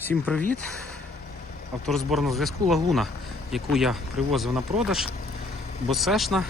Всім привіт! Авторозборного зв'язку Лагуна, яку я привозив на продаж. Босешна.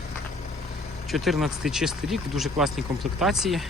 14 чистий рік, в дуже класній комплектації.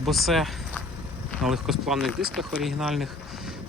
Босе на легкосплавних дисках оригінальних.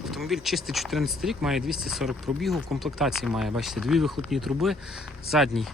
Автомобіль чистий 14 рік, має 240 пробігу. В комплектації має, бачите, дві вихлопні труби, задній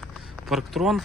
парктрон,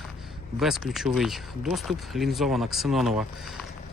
безключовий доступ, лінзована ксенонова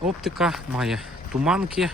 оптика, має туманки,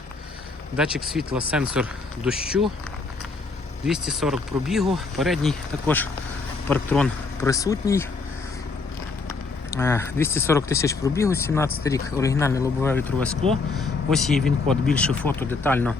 датчик світла, сенсор дощу, 240 пробігу, передній також парктрон присутній. Е, 240 тисяч пробігу, 17 рік, оригінальне лобове вітрове скло. Ось її він код, більше фото детально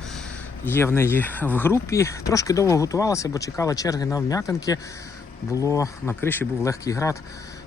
є в неї в групі. Трошки довго готувалася, бо чекала черги на вм'ятинки. Було на криші був легкий град,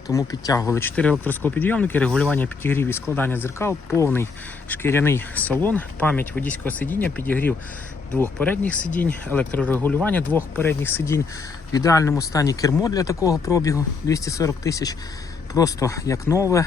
тому підтягували 4 електросклопідйомники, регулювання підігрів і складання дзеркал, повний шкіряний салон, пам'ять водійського сидіння, підігрів двох передніх сидінь, електрорегулювання двох передніх сидінь. В ідеальному стані кермо для такого пробігу 240 тисяч. Просто як нове.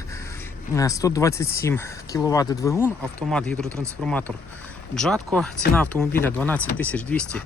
Е, 127 кВт двигун, автомат гідротрансформатор Джатко. Ціна автомобіля 12 200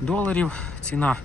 доларів. Ціна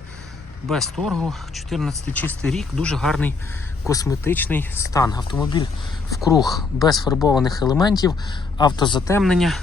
без торгу, 14 чистий рік, дуже гарний косметичний стан. Автомобіль в круг без фарбованих елементів, автозатемнення,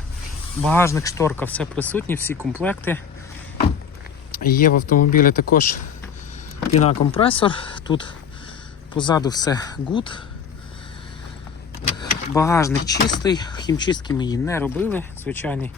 багажник, шторка, все присутні, всі комплекти. Є в автомобілі також пінакомпресор. Тут позаду все good. Багажник чистий, хімчистки ми її не робили. Звичайне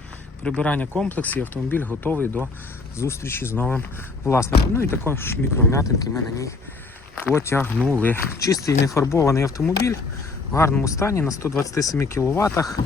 прибирання комплексів, автомобіль готовий до зустрічі з новим власником. Ну і також мікровмятинки ми на ній потягнули. Чистий нефарбований автомобіль в гарному стані на 127 кВт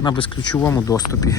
на безключовому доступі.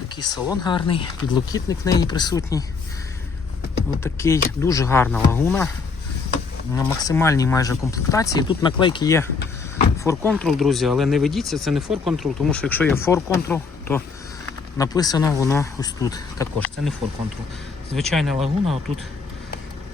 Такий салон гарний, підлокітник в неї присутній. Отакий дуже гарна лагуна. На максимальній майже комплектації. Тут наклейки є For Control, друзі, але не ведіться, це не For Control, тому що якщо є For Control, то написано воно ось тут також. Це не Control. Звичайна лагуна, отут,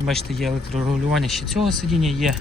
бачите, є електрорегулювання ще цього сидіння, є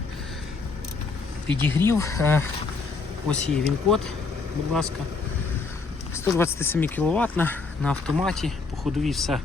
підігрів. Е, Ось є він код, будь ласка. 127 кВт на, на автоматі, по ходовій все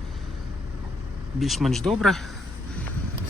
більш-менш добре.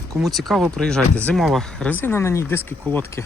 Кому цікаво, приїжджайте. Зимова резина на ній, диски, колодки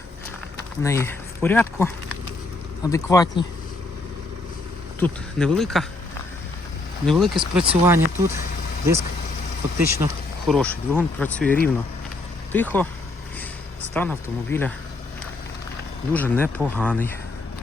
в неї в порядку, адекватні. Тут невелика, невелике спрацювання, тут диск фактично хороший. Двигун працює рівно, тихо, стан автомобіля дуже непоганий.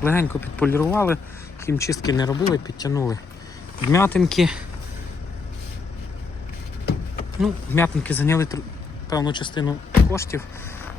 Легенько підполірували, хімчистки не робили, підтягнули вм'ятинки. Ну, вм'ятинки зайняли певну частину коштів.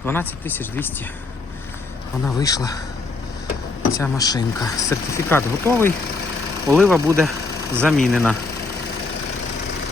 12 200 вона вийшла ця машинка. Сертифікат готовий, олива буде замінена.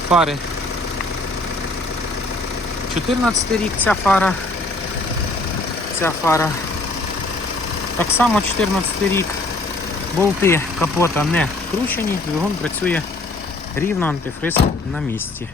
Фари. 14 рік ця фара. Ця фара. Так само 14 рік. Болти капота не вкручені, двигун працює рівно, антифриз на місці.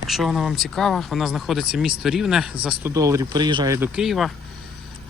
Якщо вона вам цікава, вона знаходиться місто Рівне, за 100 доларів приїжджає до Києва.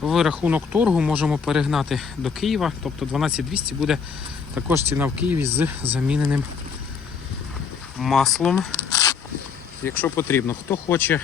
В рахунок торгу можемо перегнати до Києва, тобто 12200 буде також ціна в Києві з заміненим маслом. Якщо потрібно, хто хоче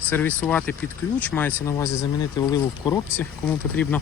сервісувати під ключ, мається на увазі замінити оливу в коробці, кому потрібно,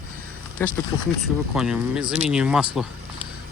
теж таку функцію виконуємо. Ми замінюємо масло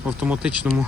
в автоматичному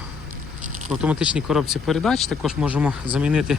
в автоматичній коробці передач. Також можемо замінити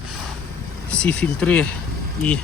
всі фільтри і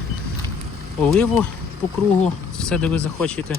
оливу по кругу, все, де ви захочете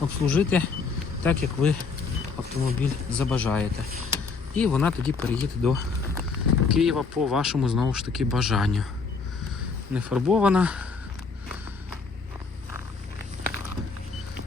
обслужити, так як ви автомобіль забажаєте. І вона тоді переїде до Києва по вашому знову ж таки бажанню. Не фарбована.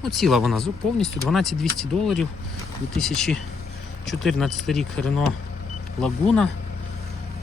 Ну, ціла вона повністю 12200 доларів. 2014 рік Renault Laguna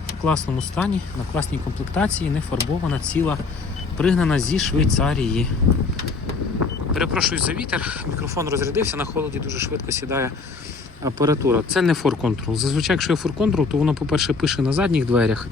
в класному стані, на класній комплектації, не фарбована, ціла, пригнана зі Швейцарії. Перепрошую за вітер, мікрофон розрядився, на холоді дуже швидко сідає апаратура. Це не For Control. Зазвичай, якщо є For Control, то воно, по-перше, пише на задніх дверях.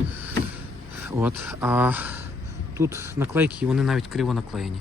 От, а тут наклейки вони навіть криво наклеєні.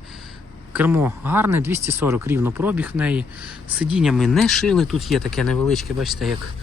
Кермо гарне, 240 рівно пробіг в неї. Сидіння ми не шили. Тут є таке невеличке, бачите, як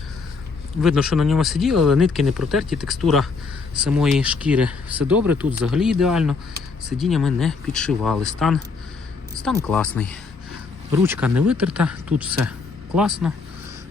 Видно, що на ньому сиділи, але нитки не протерті, текстура самої шкіри все добре. Тут взагалі ідеально. Сидіння ми не підшивали. Стан, стан класний. Ручка не витерта, тут все класно,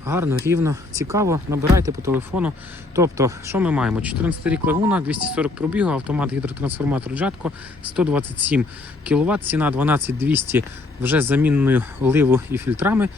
гарно, рівно, цікаво. Набирайте по телефону. Тобто, що ми маємо? 14 рік лагуна, 240 пробігу, автомат гідротрансформатор Джатко, 127 кВт, ціна 12200 вже з замінною оливу і фільтрами.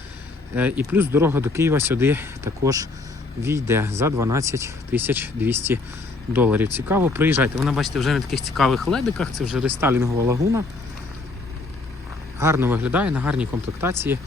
Е, І плюс дорога до Києва сюди також війде за 12 200 доларів. Цікаво, приїжджайте. Вона, бачите, вже на таких цікавих ледиках, це вже рестайлінгова лагуна. Гарно виглядає, на гарній комплектації,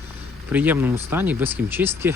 в приємному стані, без хімчистки.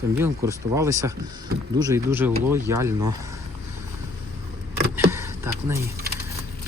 Автомобілем користувалися дуже і дуже лояльно. Так, в неї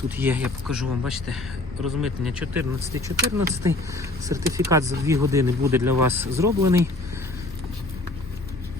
тут є, я покажу вам, бачите, розмитнення 14-14. Сертифікат за 2 години буде для вас зроблений.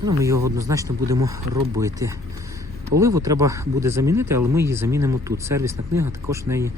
Ну, ми його однозначно будемо робити. Оливу треба буде замінити, але ми її замінимо тут. Сервісна книга також в неї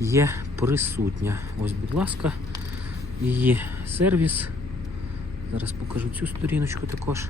є присутня. Ось, будь ласка, її сервіс. Зараз покажу цю сторіночку також.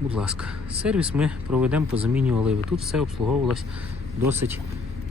Будь ласка, сервіс ми проведемо по заміні оливи. Тут все обслуговувалось досить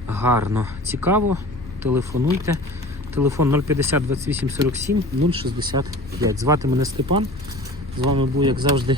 гарно. Цікаво, телефонуйте. Телефон 050 28 47 065. Звати мене Степан. З вами був, як завжди,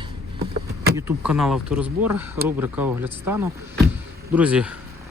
YouTube канал Авторозбор, рубрика Огляд стану. Друзі,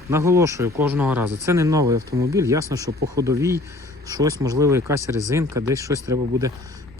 наголошую кожного разу, це не новий автомобіль. Ясно, що по ходовій щось, можливо, якась резинка, десь щось треба буде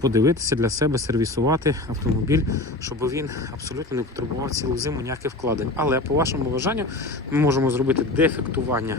подивитися для себе, сервісувати автомобіль, щоб він абсолютно не потребував цілу зиму ніяких вкладень. Але по вашому бажанню ми можемо зробити дефектування,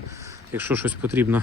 якщо щось потрібно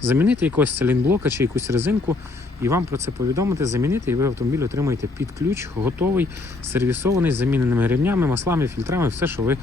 замінити якогось цилінблока чи якусь резинку, і вам про це повідомити, замінити, і ви автомобіль отримаєте під ключ, готовий, сервісований, з заміненими рівнями, маслами, фільтрами, все, що ви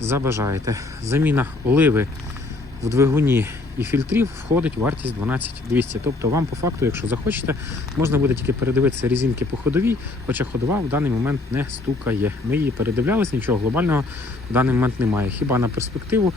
забажаєте. Заміна оливи в двигуні і фільтрів входить вартість 12200. Тобто вам по факту, якщо захочете, можна буде тільки передивитися резинки по ходовій, хоча ходова в даний момент не стукає. Ми її передивлялись, нічого глобального в даний момент немає. Хіба на перспективу,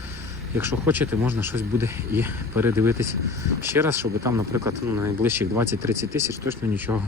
якщо хочете, можна щось буде і передивитись ще раз, щоб там, наприклад, ну, на найближчих 20-30 тисяч точно нічого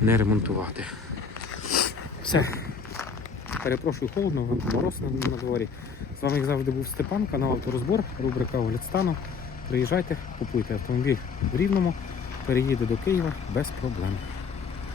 не ремонтувати. Все. Перепрошую, холодно, мороз на дворі. З вами, як завжди, був Степан, канал Авторозбор, рубрика Огляд стану. Приїжджайте, купуйте автомобіль в Рівному, переїде до Києва без проблем.